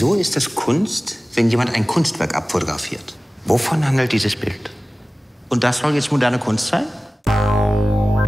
Wieso ist es Kunst, wenn jemand ein Kunstwerk abfotografiert. Wovon handelt dieses Bild? Und das soll jetzt moderne Kunst sein?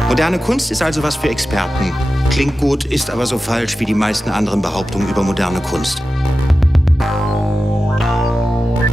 Moderne Kunst ist also was für Experten. Klingt gut, ist aber so falsch wie die meisten anderen Behauptungen über moderne Kunst.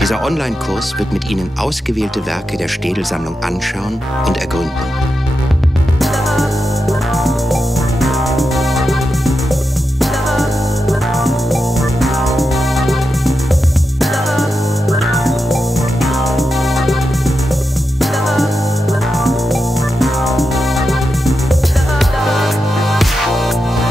Dieser Online-Kurs wird mit Ihnen ausgewählte Werke der Städelsammlung anschauen und ergründen.